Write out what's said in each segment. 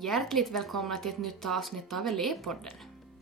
Hjärtligt välkomna till ett nytt avsnitt av Elevpodden.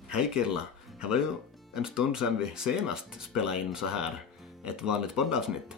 Hej Killa! Det var ju en stund sedan vi senast spelade in så här ett vanligt poddavsnitt.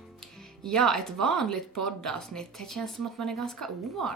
Ja, ett vanligt poddavsnitt. Det känns som att man är ganska ovan.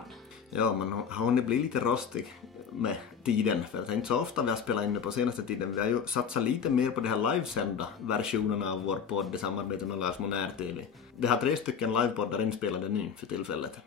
Ja, man har hunnit bli lite rostig med tiden, för det är inte så ofta vi har spelat in det på senaste tiden. Vi har ju satsat lite mer på de här livesända versionerna av vår podd i samarbete med Lars Monär TV. Vi har tre stycken livepoddar inspelade nu för tillfället.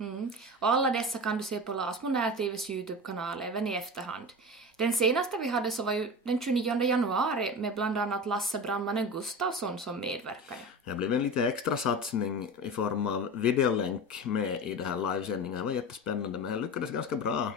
Mm. Och alla dessa kan du se på Lars Monär TVs Youtube-kanal även i efterhand. Den senaste vi hade så var ju den 29 januari med bland annat Lasse Brandmannen Gustafsson som medverkare. Det blev en lite extra satsning i form av videolänk med i det här livesändningen. Det var jättespännande men det lyckades ganska bra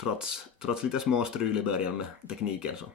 trots, trots lite småstrul i början med tekniken. Så.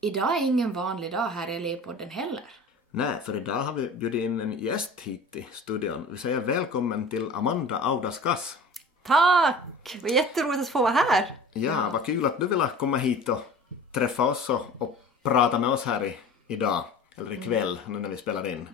Idag är ingen vanlig dag här i Elevpodden heller. Nej, för idag har vi bjudit in en gäst hit i studion. Vi säger välkommen till Amanda Audaskas. Tack! Vad jätteroligt att få vara här. Ja, vad kul att du ville komma hit och träffa oss och, och prata med oss här i, idag, eller ikväll nu när vi spelar in.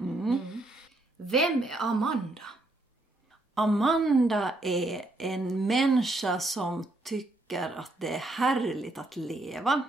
Vem är Amanda? Amanda är en människa som tycker att det är härligt att leva.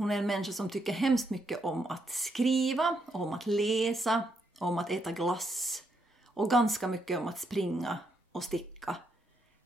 Hon är en människa som tycker hemskt mycket om att skriva, om att läsa, om att äta glass och ganska mycket om att springa och sticka.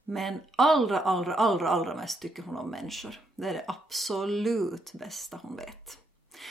Men allra, allra, allra, allra mest tycker hon om människor. Det är det absolut bästa hon vet.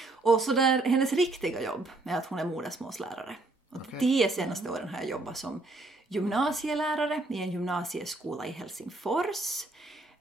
Och så där, hennes riktiga jobb är att hon är modersmålslärare. Och Okej. De senaste åren har jag jobbat som gymnasielärare i en gymnasieskola i Helsingfors.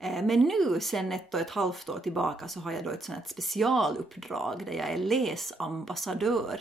Eh, Men nu, sen ett och ett halvt år tillbaka, så har jag då ett sånt specialuppdrag där jag är läsambassadör.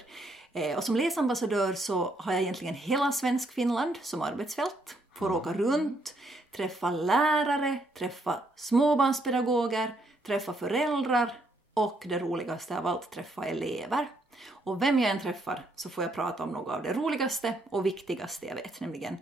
Eh, Och som läsambassadör så har jag egentligen hela Svenskfinland som arbetsfält. Får åka runt, träffa lärare, träffa småbarnspedagoger, träffa föräldrar och det roligaste av allt, träffa elever. Och vem jag än träffar så får jag prata om något av det roligaste och viktigaste jag vet, nämligen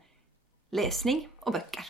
läsning och böcker.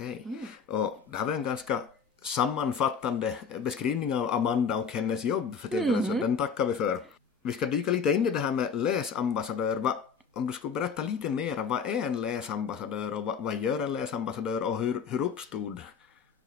Okej. Och det här var en ganska sammanfattande beskrivning av Amanda och hennes jobb för tillfället, så den tackar vi för. Vi ska dyka lite in i det här med läsambassadör. Va, om du skulle berätta lite mer, vad är en läsambassadör och vad, vad gör en läsambassadör och hur, hur uppstod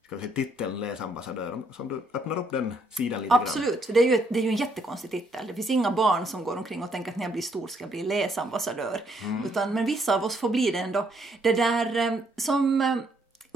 ska vi säga, titeln läsambassadör? Om- du öppnar upp den sidan lite grann. Absolut, för det är, ju, ett- det är ju en jättekonstig titel. Det finns inga barn som går omkring och tänker att när jag blir stor ska jag bli läsambassadör. Utan, men vissa av oss får bli det ändå. Det där eh, som eh,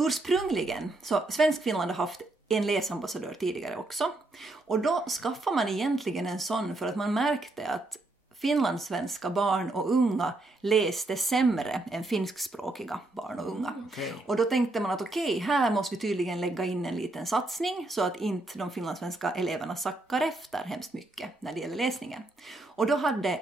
ursprungligen, så Svenskfinland har haft en läsambassadör tidigare också. Och då skaffade man egentligen en sån för att man märkte att finlandssvenska barn och unga läste sämre än finskspråkiga barn och unga. Okej. Och då tänkte man att okej, här måste vi tydligen lägga in en liten satsning så att inte de finlandssvenska eleverna sackar efter hemskt mycket när det gäller läsningen. Och då hade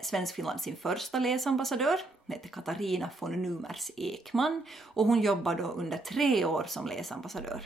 Svenskfinland sin första läsambassadör, hon hette Katarina von Numers Ekman och hon jobbade då under tre år som läsambassadör.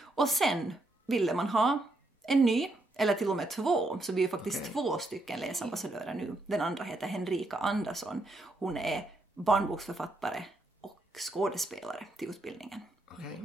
Och sen ville man ha en ny, eller till och med två, så vi är faktiskt Okej. två stycken läsambassadörer nu. Den andra heter Henrika Andersson. Hon är barnboksförfattare och skådespelare till utbildningen. Okej.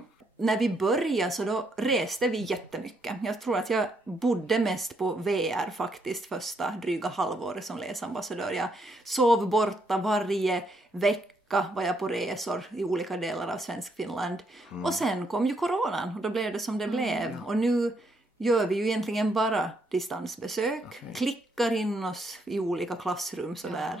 När vi började så då reste vi jättemycket. Jag tror att jag bodde mest på VR faktiskt första dryga halvåret som läsambassadör. Jag sov borta varje vecka var jag på resor i olika delar av Svenskfinland. Och sen kom ju coronan och då blev det som det blev. Och nu gör vi ju egentligen bara distansbesök, Okej. klickar in oss i olika klassrum sådär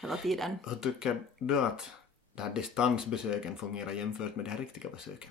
hela tiden. Hur tycker du att det här distansbesöken fungerar jämfört med de här riktiga besöken?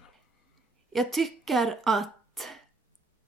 Jag tycker att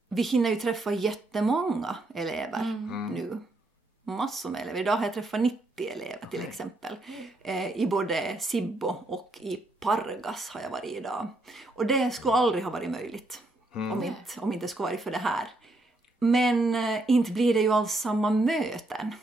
vi hinner ju träffa jättemånga elever nu. Massor med elever. Idag har jag träffat 90 elever till exempel. Eh, I både Sibbo och i Pargas har jag varit idag. Och det skulle aldrig ha varit möjligt om, inte, om inte skulle varit för det här. Men eh, inte blir det ju alls samma möten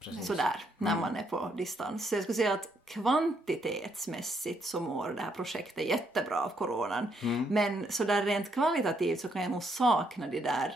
Precis. sådär när man är på distans. Så jag skulle säga att kvantitetsmässigt så mår det här projektet jättebra av coronan. Men sådär rent kvalitativt så kan jag nog sakna de där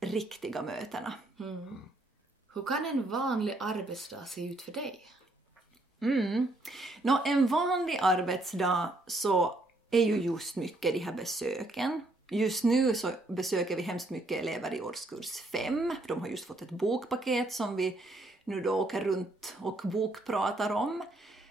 riktiga mötena. Hur kan en vanlig arbetsdag se ut för dig? Mm. Nå, en vanlig arbetsdag så är ju just mycket de här besöken. Just nu så besöker vi hemskt mycket elever i årskurs 5. De har just fått ett bokpaket som vi nu då åker runt och bokpratar om.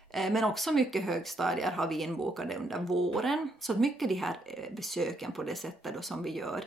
Eh, men också mycket högstadier har vi inbokade under våren. Så mycket de här eh, besöken på det sättet då som vi gör.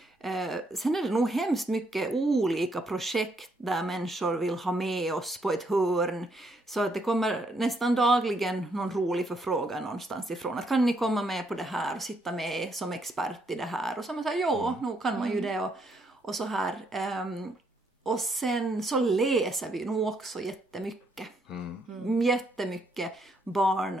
Eh, Sen är det nog hemskt mycket olika projekt där människor vill ha med oss på ett hörn. Så att det kommer nästan dagligen någon rolig förfrågan någonstans ifrån. Att kan ni komma med på det här och sitta med som expert i det här? Och så man säger ja, nu kan man ju det och, och så här. Ehm, och sen så läser vi nog också jättemycket. Mm. Jättemycket barn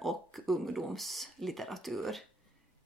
och ungdomslitteratur.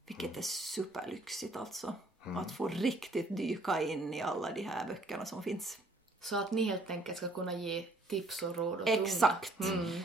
Vilket är superlyxigt alltså. Att få riktigt dyka in i alla de här böckerna som finns. Så att ni helt enkelt ska kunna ge tips och råd åt. Exakt.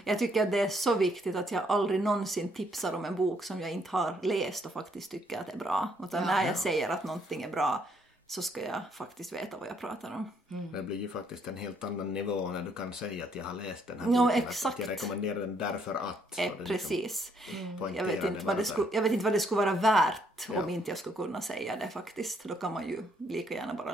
Jag tycker att det är så viktigt att jag aldrig någonsin tipsar om en bok som jag inte har läst och faktiskt tycker att det är bra. Utan när jag säger att någonting är bra så ska jag faktiskt veta vad jag pratar om. Det blir ju faktiskt en helt annan nivå när du kan säga att jag har läst den här Ja, boken. exakt. Att jag rekommenderar den därför att. Eh, liksom precis. poängterar Jag vet, inte vad det skulle, jag vet inte vad det skulle vara värt Ja. om inte jag skulle kunna säga det faktiskt. Då kan man ju lika gärna bara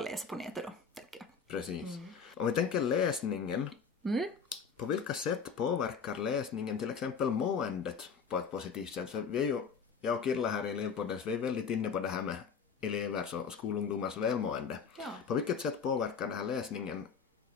läsa på nätet då, tänker jag. Precis. Om vi tänker läsningen. På vilka sätt påverkar läsningen till exempel måendet på ett positivt sätt? För vi är ju, jag och Kirla här i Elevpodden, så vi är väldigt inne på det här med elevers och skolungdomars välmående. Ja. På vilket sätt påverkar den här läsningen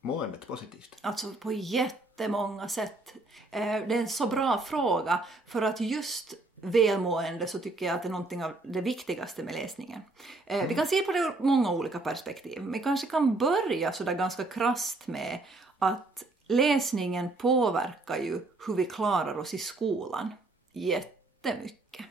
måendet positivt? Alltså på jättemånga sätt. Eh, Det är en så bra fråga för att just välmående så tycker jag att det är någonting av det viktigaste med läsningen. Eh, Vi kan se på det ur många olika perspektiv. Vi kanske kan börja sådär ganska krasst med att läsningen påverkar ju hur vi klarar oss i skolan jättemycket.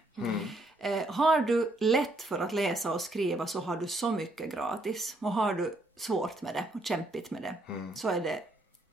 Eh, har du lätt för att läsa och skriva så har du så mycket gratis. Och har du svårt med det och kämpigt med det så är det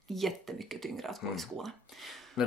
jättemycket tyngre att gå i skolan.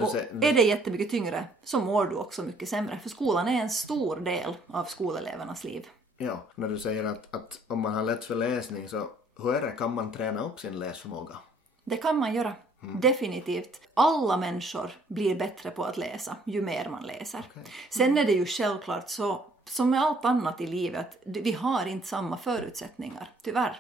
Och säger, är det jättemycket tyngre så mår du också mycket sämre. För skolan är en stor del av skolelevernas liv. ja, när du säger att, att om man har lätt för läsning så hur är det, kan man träna upp sin läsförmåga? Det kan man göra. Definitivt. Alla människor blir bättre på att läsa ju mer man läser. Sen är det ju självklart så, som med allt annat i livet, att vi har inte samma förutsättningar. Tyvärr.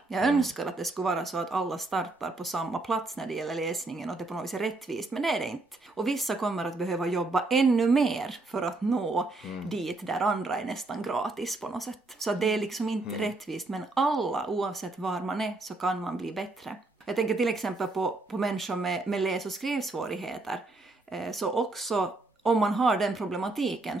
Jag önskar att det skulle vara så att alla startar på samma plats när det gäller läsningen och att det på något vis är rättvist, men det är det inte. Och vissa kommer att behöva jobba ännu mer för att nå dit där andra är nästan gratis på något sätt. Så det är liksom inte rättvist, men alla oavsett var man är så kan man bli bättre. Jag tänker till exempel på, på människor med, med läs och skrivsvårigheter. Eh, så också om man har den problematiken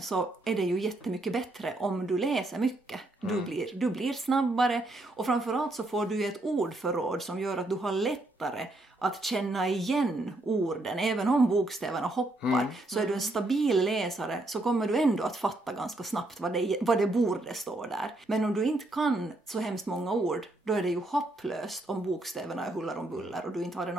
så är det ju jättemycket bättre om du läser mycket. Du, blir, du blir snabbare och framförallt så får du ett ordförråd som gör att du har lättare att känna igen orden. Även om bokstäverna hoppar så är du en stabil läsare så kommer du ändå att fatta ganska snabbt vad det, vad det borde stå där. Men om du inte kan så hemskt många ord då är det ju hopplöst om bokstäverna är huller om buller och du inte har en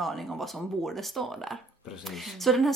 aning om vad som borde stå där. Precis. Så den här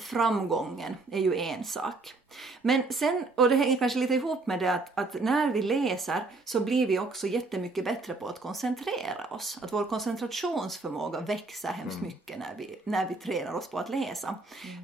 Framgången är ju en sak. Men sen, och det hänger kanske lite ihop med det att, att när vi läser så blir vi också jättemycket bättre på att koncentrera oss. Att vår koncentrationsförmåga växer hemskt mycket när vi, när vi tränar oss på att läsa.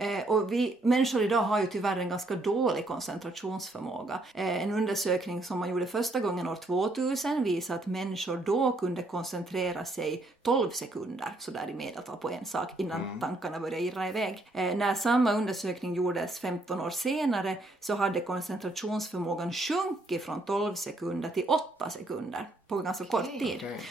Eh, och vi människor idag har ju tyvärr en ganska dålig koncentrationsförmåga. Eh, en undersökning som man gjorde första gången år 2000 visar att människor då kunde koncentrera sig 12 sekunder sådär i medeltal på en sak innan tankarna började irra iväg. Eh, när samma undersökning gjordes 15 år senare så hade koncentrationsförmågan sjunkit från 12 sekunder till 8 sekunder på ganska kort tid. okej.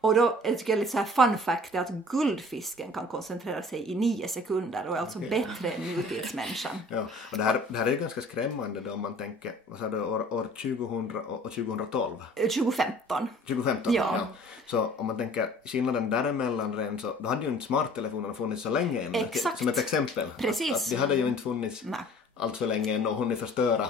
Och då tycker jag lite så här fun fact är att guldfisken kan koncentrera sig i 9 sekunder och är alltså bättre än nutidsmänniskan. Ja, och det här, det här är ju ganska skrämmande då om man tänker, vad sa du, år, år 2000 och och 2012? Eh, 2015. 2015? Ja. Så om man tänker skillnaden däremellan redan så, då hade ju inte smarttelefonerna funnits så länge ännu. Exakt. Som ett exempel. Precis. Att, att de hade ju inte funnits Nej. Allt för länge än och hunnit förstöra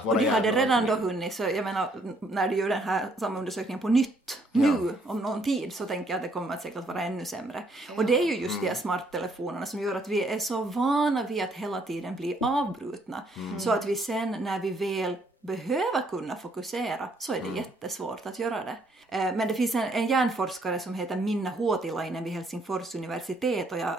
våra Och de hade hjärnor. redan då hunnit, så jag menar när du gör den här samma undersökningen på nytt nu om någon tid så tänker jag att det kommer att säkert vara ännu sämre. Och det är ju just de här smarttelefonerna som gör att vi är så vana vid att hela tiden bli avbrutna. Så att vi sen när vi väl behöver kunna fokusera så är det jättesvårt att göra det. Eh, Men det finns en, en hjärnforskare som heter Minna Huotilainen vid Helsingfors universitet och jag,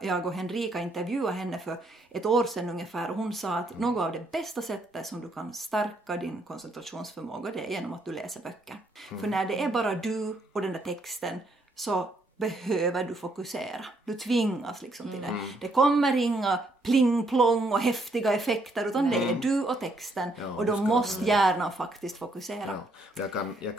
jag och Henrika intervjuade henne för ett år sedan ungefär och hon sa att något av det bästa sättet som du kan stärka din koncentrationsförmåga det är genom att du läser böcker. För när det är bara du och den där texten så behöver du fokusera. Du tvingas liksom till det. Det kommer inga pling-plong och häftiga effekter utan det är du och texten Ja, och då måste hjärnan faktiskt fokusera. Ja. Jag, kan, jag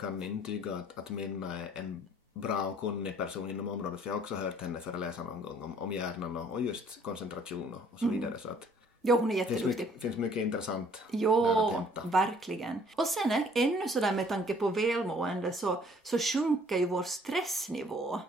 kan intyga att, att Minna är en bra och kunnig person inom området för jag har också hört henne föreläsa någon gång om, om hjärnan och, och just koncentration och, och så vidare. Så att Jo, hon är det finns jätteduktig. mycket, finns mycket intressant där att Jo, hämta. verkligen. Och sen ännu sådär med tanke på välmående så, så sjunker ju vår stressnivå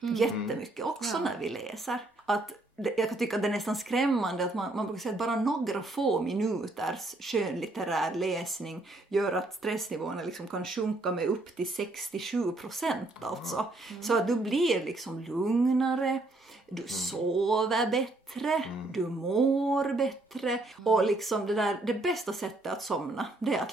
jättemycket också när vi läser. Att det, jag kan tycka att det är nästan skrämmande att man, man brukar säga att bara några få minuters skönlitterär läsning gör att stressnivåerna liksom kan sjunka med upp till 67 procent alltså. Så att du blir liksom lugnare, du sover bättre, du mår bättre och liksom det där, det bästa sättet att somna det är att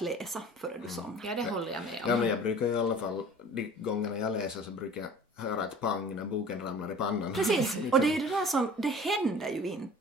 läsa före du somnar. Ja, det håller jag med om. Ja, men jag brukar i alla fall, de gångerna jag läser så brukar jag höra ett pang när boken ramlar i pannan. Precis, och det är det där som, det händer ju inte.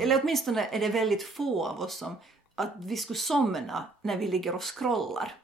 Eller åtminstone är det väldigt få av oss som att vi skulle somna när vi ligger och scrollar.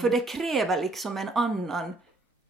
För det kräver liksom en annan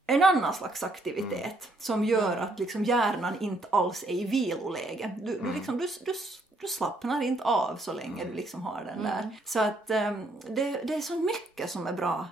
en annan slags aktivitet som gör att liksom hjärnan inte alls är i viloläge. Du, du, liksom, du, du, du slappnar inte av så länge du liksom har den där. Så att ehm, det, det är så mycket som är bra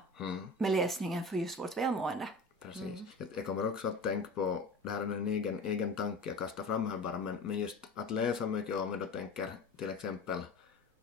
med läsningen för just vårt välmående. Precis. Jag, jag kommer också att tänka på, det här är en egen, egen tanke jag kastar fram här bara, men, men just att läsa mycket om jag då tänker till exempel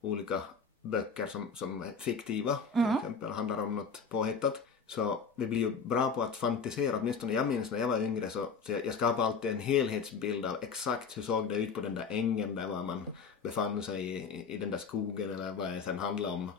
olika böcker som, som är fiktiva, till exempel handlar om något påhittat. Så vi blir ju bra på att fantisera, åtminstone jag minns när jag var yngre så, så jag, jag skapade alltid en helhetsbild av exakt hur såg det ut på den där ängen där var man befann sig i, i, i den där skogen eller vad det sen handlade om.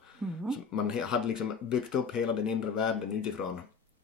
Så man he, hade liksom byggt upp hela den inre världen utifrån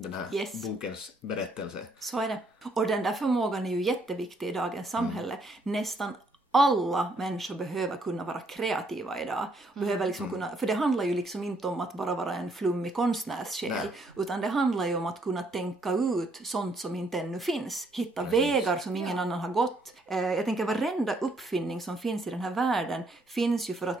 den här Yes. bokens berättelse. Så är det. Och den där förmågan är ju jätteviktig i dagens samhälle. Nästan alla människor behöver kunna vara kreativa idag. Behöver liksom kunna, för det handlar ju liksom inte om att bara vara en flummig konstnärssjäl. Utan det handlar ju om att kunna tänka ut sånt som inte ännu finns. Hitta vägar som ingen annan har gått. Eh, jag tänker varenda uppfinning som finns i den här världen finns ju för att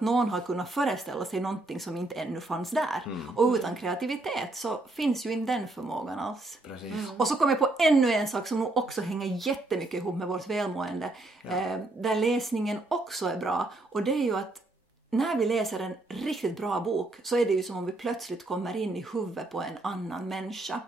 någon har kunnat föreställa sig någonting som inte ännu fanns där. Och utan kreativitet så finns ju inte den förmågan alls. Precis. Och så kom jag på ännu en sak som nog också hänger jättemycket ihop med vårt välmående. Eh, där läsningen också är bra. Och det är ju att när vi läser en riktigt bra bok så är det ju som om vi plötsligt kommer in i huvudet på en annan människa.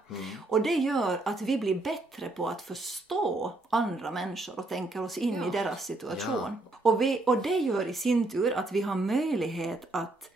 Och det gör att vi blir bättre på att förstå andra människor och tänka oss in i deras situation. Och, vi, och det gör i sin tur att vi har möjlighet att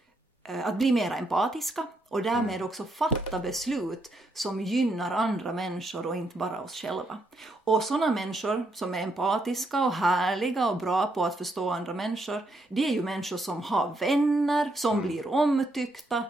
att bli mer empatiska och därmed också fatta beslut som gynnar andra människor och inte bara oss själva. Och sådana människor som är empatiska och härliga och bra på att förstå andra människor, det är ju människor som har vänner, som blir omtyckta.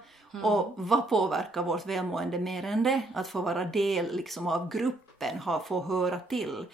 Och vad påverkar vårt välmående mer än det? Att få vara del liksom, av gruppen, ha, få höra till.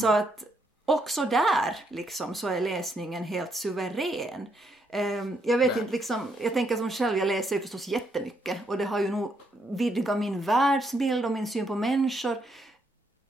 Så att också där liksom, så är läsningen helt suverän. Ehm, Jag vet inte, liksom, jag tänker som själv, jag läser ju förstås jättemycket och det har ju nog vidgat min världsbild och min syn på människor.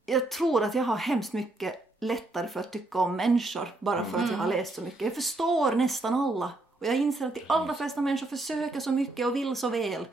Jag tror att jag har hemskt mycket lättare för att tycka om människor bara för att jag har läst så mycket. Jag förstår nästan alla och jag inser att de allra flesta människor försöker så mycket och vill så väl.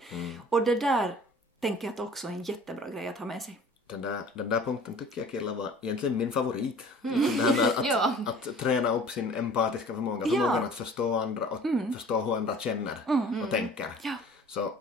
Och det där tänker jag att också är en jättebra grej att ha med sig. Den där, den där punkten tycker jag killar var egentligen min favorit. Liksom Det här med att, Ja. att träna upp sin empatiska förmåga, Ja. förmågan att förstå andra och förstå hur andra känner och tänker. Ja. Så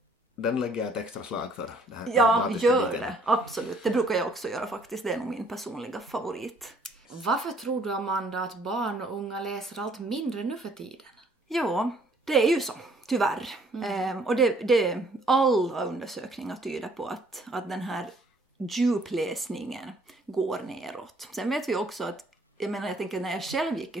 den lägger jag ett extra slag för. Det här Ja, empatiska gör biten. det. Absolut. Det brukar jag också göra faktiskt. Det är nog min personliga favorit. Varför tror du, Amanda, att barn och unga läser allt mindre nu för tiden? Ja, det är ju så. Tyvärr. Ehm, och det, det, alla undersökningar tyder på att, att den här djupläsningen går neråt. Sen vet vi också att, jag menar jag tänker när jag själv gick i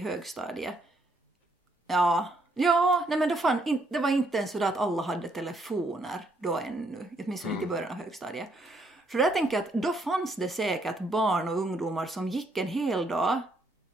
högstadiet, ja, ja, nej men då fann, in, det var inte ens så att alla hade telefoner då ännu, åtminstone inte i början av högstadiet. Så där tänker jag att då fanns det säkert barn och ungdomar som gick en hel dag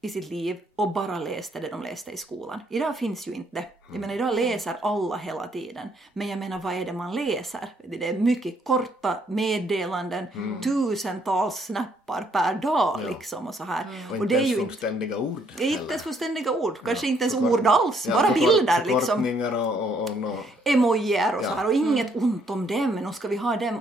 i sitt liv och bara läste det de läste i skolan. Idag finns ju inte det. Jag menar, idag läser alla hela tiden. Men jag menar, vad är det man läser? Det är mycket korta meddelanden, tusentals snappar per dag Ja. liksom och så här. Och Och inte det är ens ju fullständiga ord. inte ens fullständiga ord, kanske Ja, inte ens ord alls, Ja, bara bilder liksom. Och, och, och nå- Emojier och så här och inget ont om dem, men nu ska vi ha dem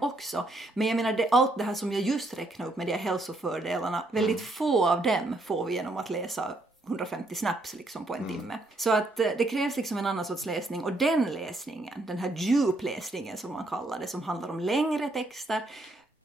också. Men jag menar, det, allt det här som jag just räknade upp med de här hälsofördelarna, väldigt få av dem får vi genom att läsa 150 snaps liksom på en timme. Så att eh, det krävs liksom en annan sorts läsning och den läsningen, den här djupläsningen som man kallar det, som handlar om längre texter,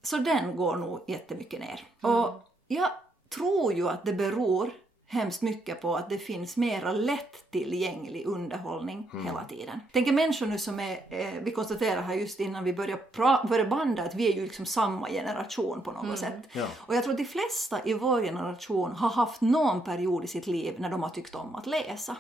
så den går nog jättemycket ner. Och jag tror ju att det beror hemskt mycket på att det finns mera lättillgänglig underhållning hela tiden. Tänk er människor nu som är, eh, vi konstaterar här just innan vi börjar, pra- börjar banda att vi är ju liksom samma generation på något sätt. Ja. Och jag tror att de flesta i vår generation har haft någon period i sitt liv när de har tyckt om att läsa.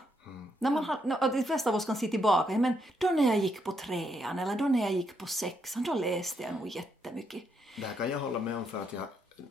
När man har, när- de flesta av oss kan se tillbaka, ja, men då när jag gick på trean eller då när jag gick på sexan, då läste jag nog jättemycket. Det här kan jag hålla med om för att jag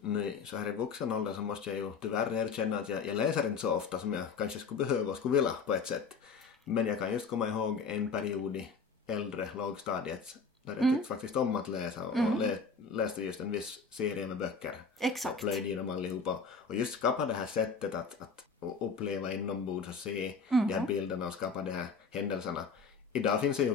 nu så här i vuxen ålder så måste jag ju tyvärr erkänna att jag, jag läser inte så ofta som jag kanske skulle behöva och skulle vilja på ett sätt. Men jag kan just komma ihåg en period i äldre lågstadiet där jag Mm. tyckte faktiskt om att läsa och, och lä, läste just en viss serie med böcker. Och Exakt. plöjde igenom allihopa. Och just skapa det här sättet att, att uppleva inombords och se Mhm. de här bilderna och skapa de här händelserna. Idag finns det ju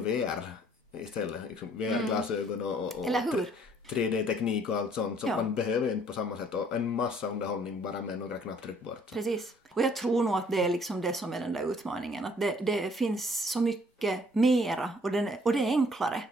VR istället. Liksom VR-glasögon och, och, och Eller hur? 3D-teknik och allt sånt. Så Ja. man behöver ju inte på samma sätt och en massa underhållning bara med några knapptryck bort. Precis. Och jag tror nog att det är liksom det som är den där utmaningen. Att det, det finns så mycket mera och, den, och det är enklare.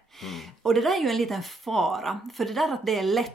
Och det där är ju en liten fara. För det där att det är lätt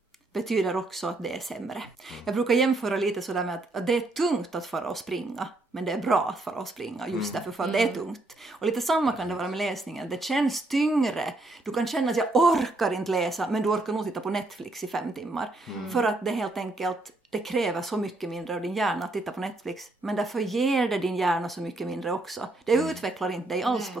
betyder också att det är sämre. Jag brukar jämföra lite sådär med att, att det är tungt att fara och springa, men det är bra att fara och springa just därför för att det är tungt. Och lite samma kan det vara med läsningen, det känns tyngre. Du kan känna att jag orkar inte läsa, men du orkar nog titta på Netflix i fem timmar. För att det helt enkelt det kräver så mycket mindre av din hjärna att titta på Netflix. Men därför ger det din hjärna så mycket mindre också. Det utvecklar inte dig alls på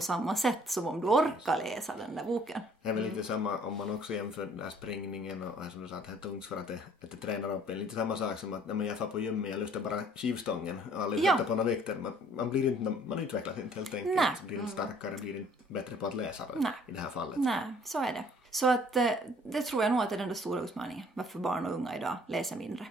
samma sätt som om du orkar läsa den där boken. Det är väl lite samma om man också jämför den här springningen och som du sa att det är tungt för att det, att det tränar upp en. Lite samma sak som att när man jag far på gymmet jag lyfter bara skivstången och aldrig Ja. på några vikter. Man, man, blir inte, man utvecklas inte helt enkelt. Nej. Blir inte starkare, blir inte bättre på att läsa Nej. i det här fallet. Nej, så är det. Så att eh, det tror jag nog att det är den där stora utmaningen. Varför barn och unga idag läser mindre.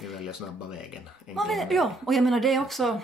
Vi väljer snabba vägen. Man vägen. ja, och jag menar det är också,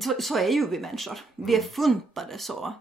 så, så är ju vi människor. Vi är funtade så.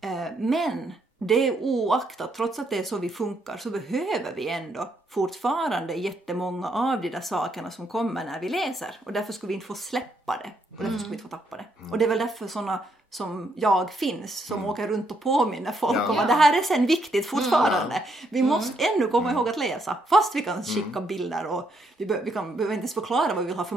Eh, men det är oaktat, trots att det är så vi funkar, så behöver vi ändå fortfarande jättemånga av de där sakerna som kommer när vi läser. Och därför skulle vi inte få släppa det. Och därför skulle vi inte få tappa det. Och det är väl därför såna som jag finns, som åker runt och påminner folk Ja. om att det här är sen viktigt fortfarande. Vi måste ännu komma ihåg att läsa, fast vi kan skicka bilder och vi, be- vi kan, behöver inte ens förklara vad vi vill ha för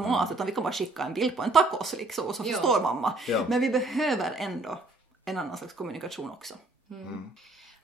mat, utan vi kan bara skicka en bild på en tacos liksom, och så Ja. förstår mamma. Ja. Men vi behöver ändå en annan slags kommunikation också.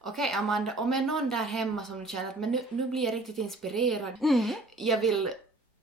Okej Amanda, om det är någon där hemma som känner att men nu, nu blir jag riktigt inspirerad. Jag, vill,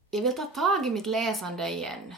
jag vill ta tag i mitt läsande igen.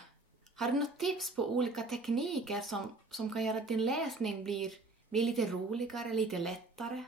Har du något tips på olika tekniker som, som kan göra att din läsning blir, blir lite roligare, lite lättare?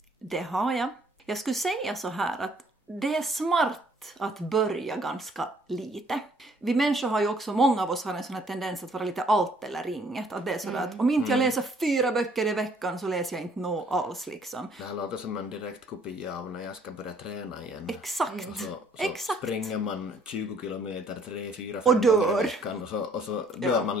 Det har jag. Jag skulle säga så här att det är smart att börja ganska lite. Vi människor har ju också, många av oss har en sån här tendens att vara lite allt eller inget. Att det är sådär att om inte jag läser fyra böcker i veckan så läser jag inte nå alls liksom. Det här låter som en direkt kopia av när jag ska börja träna igen. Exakt. Och så, så Exakt. springer man 20 kilometer, 3, 4, Och 5 dör. gånger i veckan och så, och så dör Ja. man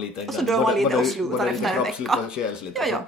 lite. Och så dör man lite och slutar både efter en vecka. och själsligt. Ja, ja.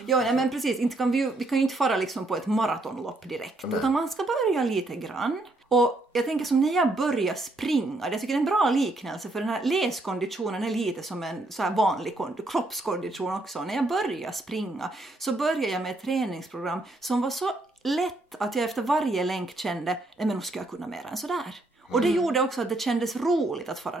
ja nej, men precis. Inte kan vi, vi kan ju inte fara liksom på ett maratonlopp direkt. Utan man ska börja lite grann. Och jag tänker som när jag börjar springa, jag tycker det är en bra liknelse för den här läskonditionen är lite som en så här vanlig kond- kroppskondition också. När jag börjar springa så börjar jag med ett träningsprogram som var så lätt att jag efter varje länk kände, nej men nu ska jag kunna mer än sådär. Och det gjorde också att det kändes roligt att fara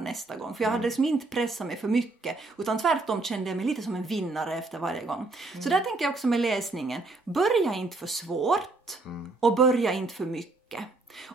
nästa gång. För jag hade liksom inte pressat mig för mycket. Utan tvärtom kände jag mig lite som en vinnare efter varje gång. Så där tänker jag också med läsningen. Börja inte för svårt. Och börja inte för mycket.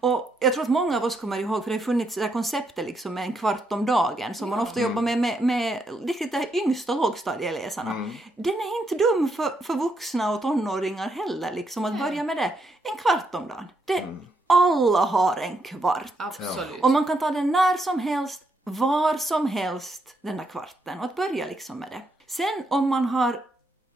Och jag tror att många av oss kommer ihåg, för det har funnits det här konceptet liksom med en kvart om dagen som man ofta jobbar med, med, med riktigt de här yngsta lågstadieläsarna. Den är inte dum för, för vuxna och tonåringar heller, liksom att börja med det. En kvart om dagen. Det, Alla har en kvart. Absolut. Och man kan ta den när som helst, var som helst den där kvarten och att börja liksom med det. Sen om man har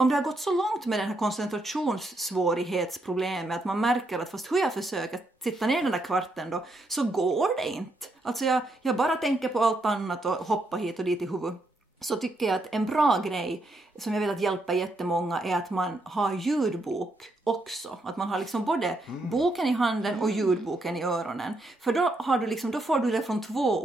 om det har gått så långt med den här koncentrationssvårighetsproblemet att man märker att fast hur jag försöker sitta ner den där kvarten då så går det inte. Alltså jag, jag bara tänker på allt annat och hoppar hit och dit i huvudet så tycker jag att en bra grej som jag velat hjälpa jättemånga är att man har ljudbok också. Att man har liksom både boken i handen och ljudboken i öronen. För då, har du liksom, då får du det från två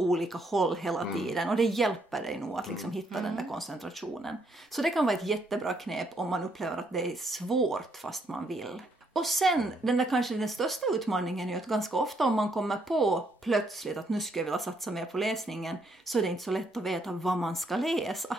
olika håll hela tiden och det hjälper dig nog att liksom hitta den där koncentrationen. Så det kan vara ett jättebra knep om man upplever att det är svårt fast man vill. Och sen, den där kanske den största utmaningen är ju att ganska ofta om man kommer på plötsligt att nu skulle jag vilja satsa mer på läsningen så är det inte så lätt att veta vad man ska läsa.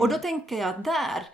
Och då tänker jag att där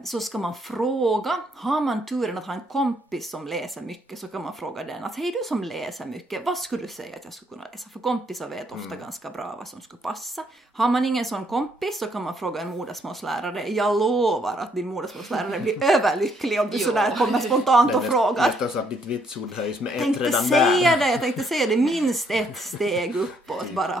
så ska man fråga, har man turen att ha en kompis som läser mycket så kan man fråga den att hej du som läser mycket, vad skulle du säga att jag skulle kunna läsa? För kompisar vet ofta ganska bra vad som skulle passa. Har man ingen sån kompis så kan man fråga en modersmålslärare. Jag lovar att din modersmålslärare blir överlycklig om du sådär kommer spontant Det och är frågar. nästan så att ditt vitsord höjs med ett tänkte redan säga där. det, jag tänkte säga det, minst ett steg uppåt bara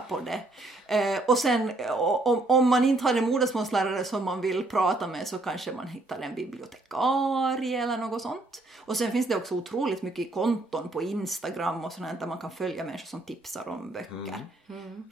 på det. Eh, och sen eh, om, om man inte har en modersmålslärare som man vill prata med så kanske man hittar en bibliotekarie eller något sånt. Och sen finns det också otroligt mycket konton på Instagram och sånt där man kan följa människor som tipsar om böcker.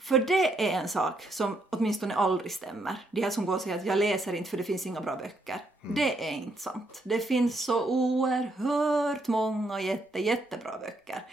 För det är en sak som åtminstone aldrig stämmer. De här som går och säger att jag läser inte för det finns inga bra böcker. Det är inte sant. Det finns så oerhört många jätte, jättebra böcker.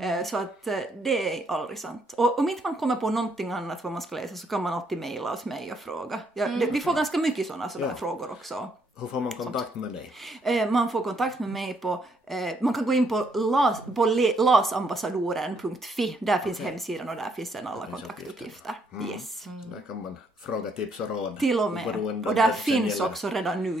Eh, Så att eh, det är aldrig sant. Och om inte man kommer på någonting annat vad man ska läsa så kan man alltid mejla åt mig och fråga. Ja, det, vi får ganska mycket sådana sådana Ja. frågor också. Hur får man kontakt med dig? Eh, Man får kontakt med mig på, eh, man kan gå in på, las, på lasambassadoren.fi, där finns hemsidan och där finns sen alla finns kontaktuppgifter. Yes. Där kan man fråga tips och råd. Till och med. Och där finns gäller. också redan nu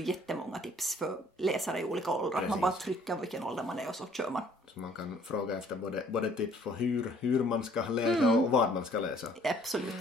jättemånga tips för läsare i olika åldrar. Man Precis. bara trycker vilken ålder man är och så kör man. Så man kan fråga efter både, både tips på hur, hur man ska läsa Mm. och vad man ska läsa. Absolut.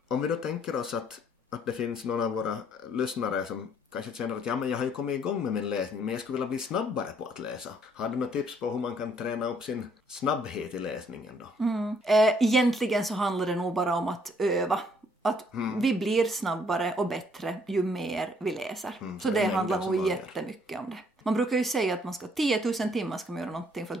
Om vi då tänker oss att, att det finns någon av våra lyssnare som kanske känner att ja, men jag har ju kommit igång med min läsning men jag skulle vilja bli snabbare på att läsa. Har du några tips på hur man kan träna upp sin snabbhet i läsningen då? Mm. Eh, egentligen så handlar det nog bara om att öva. Att Mm. vi blir snabbare och bättre ju mer vi läser. så Mm, det är det mängden handlar nog jättemycket om det. Man brukar ju säga att man ska 10 000 timmar ska man göra någonting för att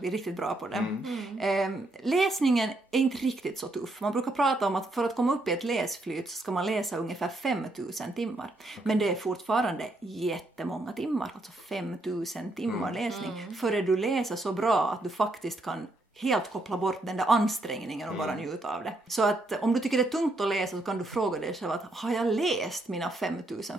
bli riktigt bra på det. Mm. Eh, läsningen är inte riktigt så tuff. Man brukar prata om att för att komma upp i ett läsflyt så ska man läsa ungefär 5 000 timmar. Men det är fortfarande jättemånga timmar, alltså 5 000 timmar Mm. läsning, före du läser så bra att du faktiskt kan helt koppla bort den där ansträngningen och bara njuta av det. Så att om du tycker det är tungt att läsa så kan du fråga dig själv att har jag läst mina 5000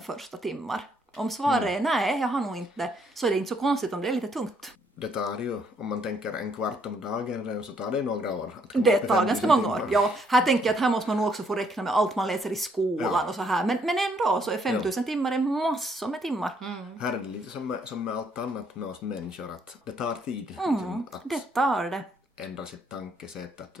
första timmar? Om svaret är nej, jag har nog inte, så är det inte så konstigt om det är lite tungt. Det tar ju, om man tänker en kvart om dagen redan så tar det några år. Det tar 5000 ganska många år. Ja, här tänker jag att här måste man nog också få räkna med allt man läser i skolan Ja. och så här. Men, men ändå så är 5000 timmar en massor med timmar. Här är det lite som med, som med allt annat med oss människor att det tar tid Mm. liksom, att Det tar det. Ändra sitt tankesätt, att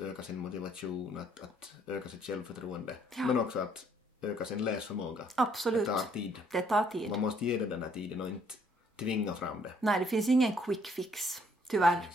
öka sin motivation, att, att öka sitt självförtroende. Men också att öka sin läsförmåga. Absolut. Det tar tid. Det tar tid. Man måste ge det den här tiden och inte tvinga fram det. Nej, det finns ingen quick fix. Tyvärr.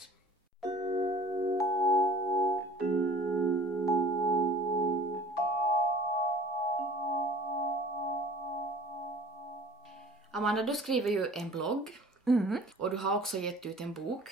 Amanda, du skriver ju en blogg Mm. och du har också gett ut en bok.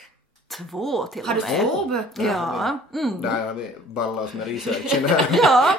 Två till Har och du med. två böcker? Ja. Mm. Där har vi ballat med researchen här. Ja.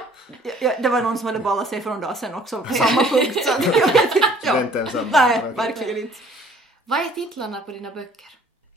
ja, det var någon som hade ballat sig för någon dag sedan också på samma punkt. Så att jag vet inte. Det är inte ensam. Nej, verkligen inte. Vad är titlarna på dina böcker?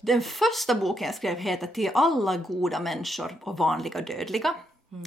Den första boken jag skrev heter Till alla goda människor och vanliga dödliga.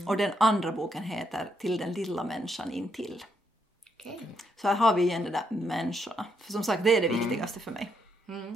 Och den andra boken heter Till den lilla människan intill. Okej. Så här har vi igen det där människorna. För som sagt, det är det viktigaste för mig.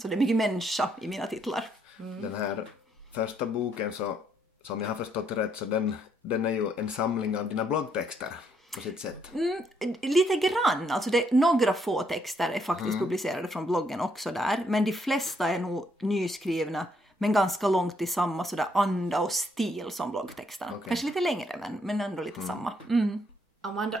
Så det är mycket människa i mina titlar. Den här första boken så, som jag har förstått rätt så den, den är ju en samling av dina bloggtexter på sitt sätt. Mm, lite grann. Alltså det, några få texter är faktiskt publicerade från bloggen också där. Men de flesta är nog nyskrivna men ganska långt i samma sådär anda och stil som bloggtexterna. Okej. Kanske lite längre men, men ändå lite samma. Mm. Amanda,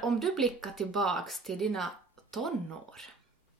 om du blickar tillbaks till dina tonår,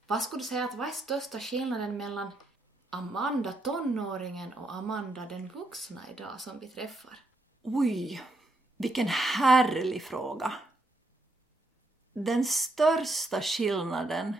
vad skulle du säga att vad är största skillnaden mellan Amanda tonåringen och Amanda den vuxna idag som vi träffar? Oj. Vilken härlig fråga. Den största skillnaden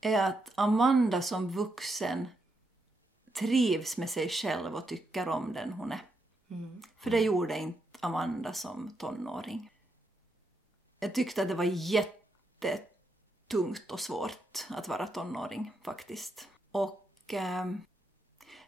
är att Amanda som vuxen trivs med sig själv och tycker om den hon är. För det gjorde inte Amanda som tonåring. Jag tyckte att det var jättetungt och svårt att vara tonåring faktiskt. Och eh,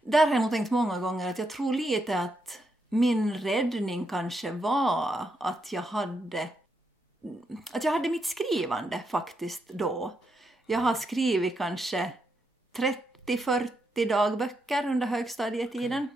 där har jag nog tänkt många gånger att jag tror lite att min räddning kanske var att jag hade att jag hade mitt skrivande faktiskt då. Jag har skrivit kanske 30-40 dagböcker under högstadietiden.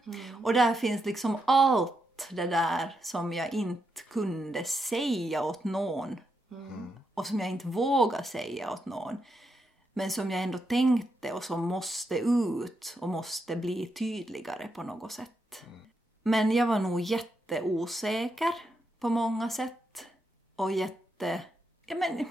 Och där finns liksom allt det där som jag inte kunde säga åt någon. Och som jag inte vågade säga åt någon. Men som jag ändå tänkte och som måste ut och måste bli tydligare på något sätt. Men jag var nog jätteosäker på många sätt. Och jätte... Ja, men,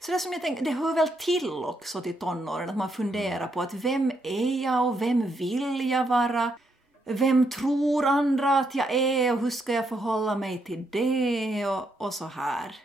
så det som jag tänker, det hör väl till också till tonåren att man funderar på att vem är jag och vem vill jag vara? Vem tror andra att jag är och hur ska jag förhålla mig till det och, och så här.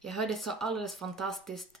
Jag hörde så alldeles fantastiskt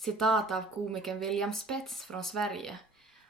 citat av komikern William Spets från Sverige.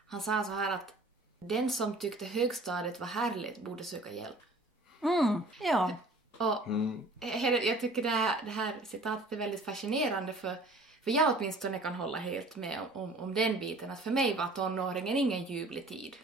Han sa så här att den som tyckte högstadiet var härligt borde söka hjälp. Mm, ja. Och he- jag tycker det här, det här citatet är väldigt fascinerande för, för jag åtminstone kan hålla helt med om, om, om den biten att för mig var tonåringen ingen ljuvlig tid.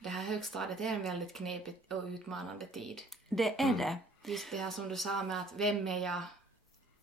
Det här högstadiet är en väldigt knepig och utmanande tid. Det är det. Just det här som du sa med att vem är jag,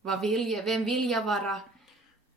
vad vill jag, vem vill jag vara?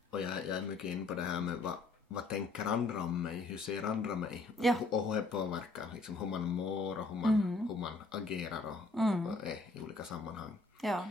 Och jag, jag är mycket inne på det här med vad, vad tänker andra om mig, hur ser andra mig? Ja. Och hur det påverkar liksom, hur man mår och hur man, hur man agerar och, och är i olika sammanhang. Ja.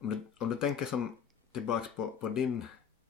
Om du, om du tänker som tillbaks på, på din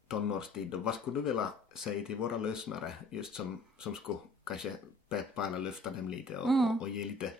tonårstid då, vad skulle du vilja säga till våra lyssnare just som, som skulle kanske peppa eller lyfta dem lite och, och, och ge lite,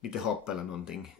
lite hopp eller någonting?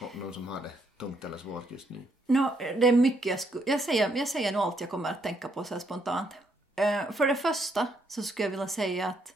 Och någon som har det tungt eller svårt just nu. Nå, det är mycket jag skulle... Jag säger, jag säger nog allt jag kommer att tänka på så spontant. Eh, för det första så skulle jag vilja säga att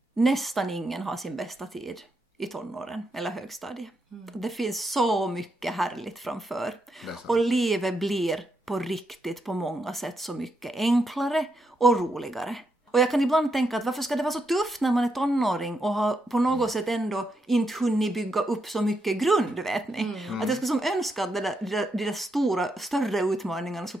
nästan ingen har sin bästa tid i tonåren eller högstadiet. Det finns så mycket härligt framför. Och livet blir på riktigt på många sätt så mycket enklare och roligare. Och jag kan ibland tänka att varför ska det vara så tufft när man är tonåring och har på något sätt ändå inte hunnit bygga upp så mycket grund, vet ni? Att jag skulle som önska att där, de, där, de där stora, större utmaningarna skulle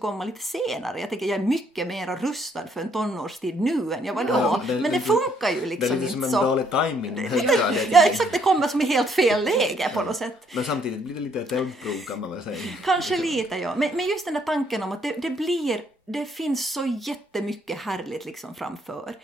komma lite senare. Jag tänker jag är mycket mer rustad för en tonårstid nu än jag var då. Ja, det Men det funkar ju Det är liksom lite som inte en så. dålig timing högstadiet. Ja, exakt. Det kommer som i helt fel läge på något sätt. Men samtidigt blir det lite eldprov kan man väl säga. Kanske lite, ja. Men, men just den där tanken om att det, det blir, det finns så jättemycket härligt liksom framför.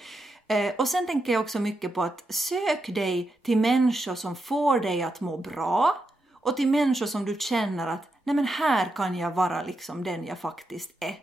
Eh, och sen tänker jag också mycket på att sök dig till människor som får dig att må bra och till människor som du känner att nej men här kan jag vara liksom den jag faktiskt är.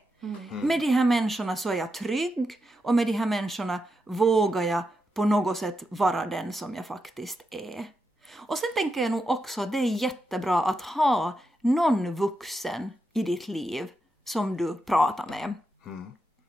Med de här människorna så är jag trygg och med de här människorna vågar jag på något sätt vara den som jag faktiskt är. Och sen tänker jag nog också att det är jättebra att ha någon vuxen i ditt liv som du pratar med.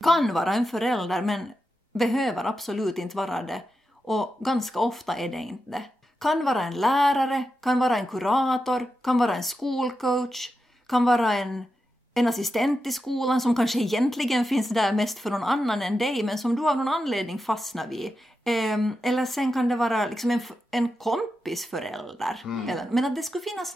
Kan vara en förälder men behöver absolut inte vara det. Och ganska ofta är det inte det. Kan vara en lärare, kan vara en kurator, kan vara en skolcoach, kan vara en, en assistent i skolan som kanske egentligen finns där mest för någon annan än dig men som du av någon anledning fastnar vid. Ehm, eller sen kan det vara liksom en, en kompis förälder. Eller, men att det skulle finnas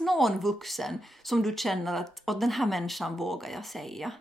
någon vuxen som du känner att åt den här människan vågar jag säga.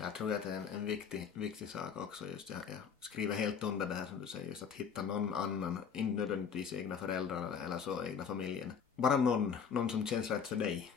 Jag tror att det är en, en viktig, viktig sak också. Just jag, jag skriver helt under det här som du säger, just att hitta någon annan, inte nödvändigtvis egna föräldrar eller så, egna familjen. Bara någon, någon som känns rätt för dig.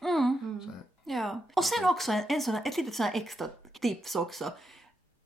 Så, Ja. Och sen också en, en sån ett litet sån här extra tips också.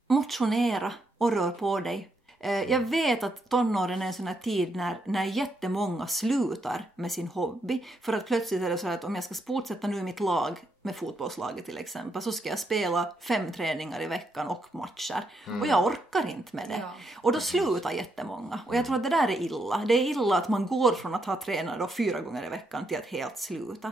Motionera och rör på dig. Eh, jag vet att tonåren är en sån här tid när, när jättemånga slutar med sin hobby. För att plötsligt är det så att om jag ska fortsätta nu i mitt lag med fotbollslaget till exempel så ska jag spela fem träningar i veckan och matcher och jag orkar inte med det. Ja. Och då slutar jättemånga. Och jag tror att det där är illa. Det är illa att man går från att ha tränat då fyra gånger i veckan till att helt sluta.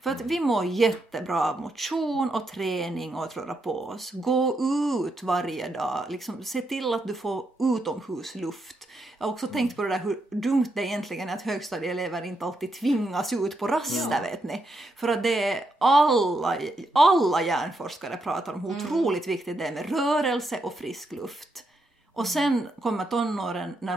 För att vi mår jättebra av motion och träning och att röra på oss. Gå ut varje dag. Liksom, se till att du får utomhusluft. Jag har också tänkt på det där hur dumt det egentligen är att högstadieelever inte alltid tvingas ut på raster vet ni. För att det är alla, alla hjärnforskare pratar om hur otroligt viktigt det är med rörelse och frisk luft. Och sen kommer tonåren när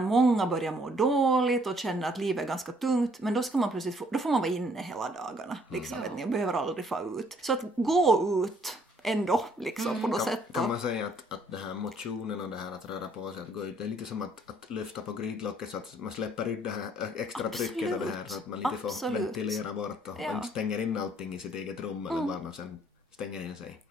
många börjar må dåligt och känner att livet är ganska tungt, men då ska man plötsligt få, då får man vara inne hela dagarna liksom, vet ni, och behöver aldrig få ut. Så att gå ut ändå liksom på något sätt. Kan man säga att, att det här motionen och det här att röra på sig, att gå ut, det är lite som att, att lyfta på grytlocket så att man släpper ut det här extra trycket och det här så att man lite får Absolut. ventilera bort och, Ja. Mm. stänger in allting i sitt eget rum eller var man sen stänger in sig.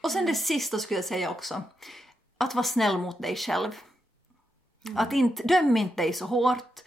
Och sen det sista skulle jag säga också, att vara snäll mot dig själv. Att inte, döm inte dig så hårt.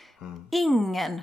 Ingen,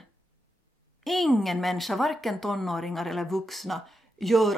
ingen människa, varken tonåringar eller vuxna, gör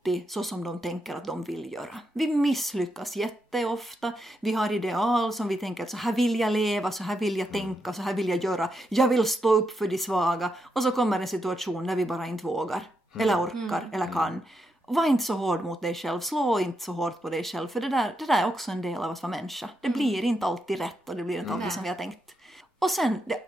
alltid så som de tänker att de vill göra. Vi misslyckas jätteofta. Vi har ideal som vi tänker att så här vill jag leva, så här vill jag tänka, så här vill jag göra. Jag vill stå upp för de svaga. Och så kommer en situation där vi bara inte vågar, eller orkar, eller kan. Var inte så hård mot dig själv, slå inte så hårt på dig själv, för det där, det där är också en del av att vara människa. Det blir inte alltid rätt och det blir inte alltid som vi har tänkt. Och sen det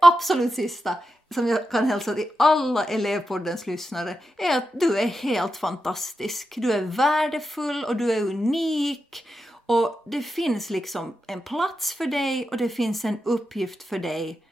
absolut sista som jag kan hälsa till alla elevpoddens lyssnare är att du är helt fantastisk. Du är värdefull och du är unik. Och det finns liksom en plats för dig och det finns en uppgift för dig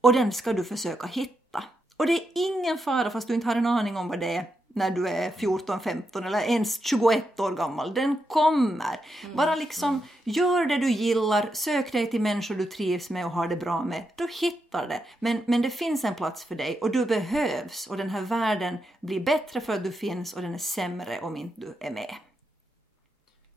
och den ska du försöka hitta. Och det är ingen fara fast du inte har en aning om vad det är när du är 14, 15 eller ens 21 år gammal. Den kommer. Bara liksom gör det du gillar, sök dig till människor du trivs med och har det bra med. Du hittar det. Men, men det finns en plats för dig och du behövs och den här världen blir bättre för att du finns och den är sämre om inte du är med.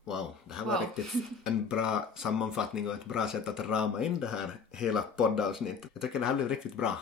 Wow, det här var Wow. riktigt en bra sammanfattning och ett bra sätt att rama in det här hela poddavsnittet. Jag tycker det här blev riktigt bra.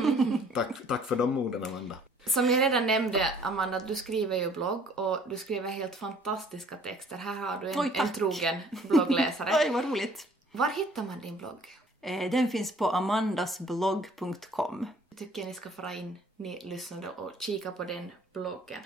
tack, tack för de orden Amanda. Som jag redan nämnde, Amanda, du skriver ju blogg och du skriver helt fantastiska texter. Här har du en, Oj, en trogen bloggläsare. Oj, vad roligt! Var hittar man din blogg? Eh, Den finns på amandasblogg.com. Jag tycker ni ska fara in, ni lyssnare, och kika på den bloggen.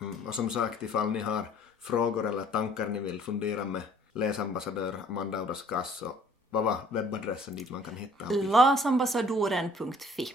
Mm. Och som sagt, ifall ni har frågor eller tankar ni vill fundera med läsambassadör Amanda Audaskas så vad var webbadressen dit man kan hitta lasambassadoren.fi.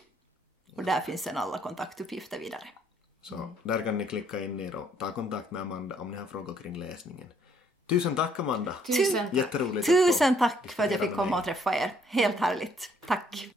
Och där finns sen alla kontaktuppgifter vidare. Så där kan ni klicka in er och ta kontakt med Amanda om ni har frågor kring läsningen. Tusen tack Amanda! Tusen tack. Jätteroligt Tusen tack för att jag fick komma och träffa er. Helt härligt. Tack!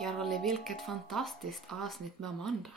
Ja, Rolly, vilket fantastiskt avsnitt med Amanda.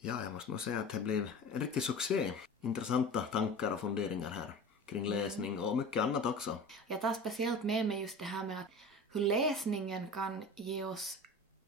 Ja, jag måste nog säga att det blev en riktig succé. Intressanta tankar och funderingar här kring läsning och mycket annat också. Jag tar speciellt med mig just det här med att hur läsningen kan ge oss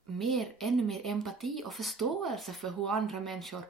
mer, ännu mer empati och förståelse för hur andra människor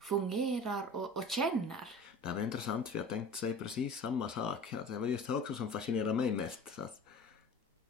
fungerar och, och känner. Det här var intressant för jag tänkte säga precis samma sak. Att det var just det också som fascinerade mig mest. Så att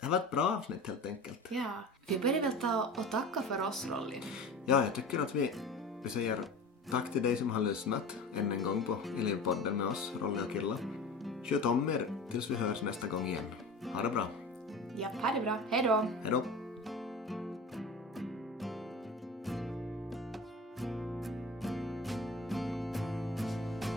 det var ett bra avsnitt helt enkelt. Ja, vi börjar väl ta och tacka för oss, Rolly. Ja, jag tycker att vi, vi säger tack till dig som har lyssnat än en gång på Elevpodden med oss, Rolle och Killa. Sköt om er tills vi hörs nästa gång igen. Ha det bra. Ja, ha det bra. Hej då! Hej då!